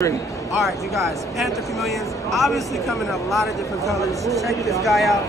All right, you guys, Panther Chameleons obviously come in a lot of different colors. Check this guy out,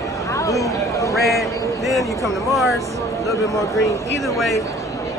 blue, red. Then you come to Mars, a little bit more green. Either way,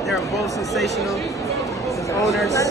they're both sensational. His owners, I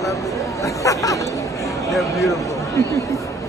love them. they're beautiful.